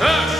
success.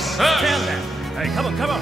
Hey, come on, come on.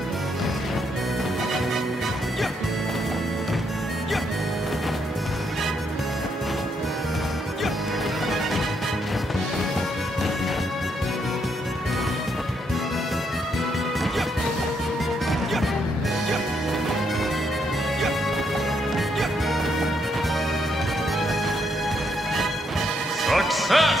Success!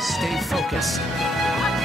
Stay focused.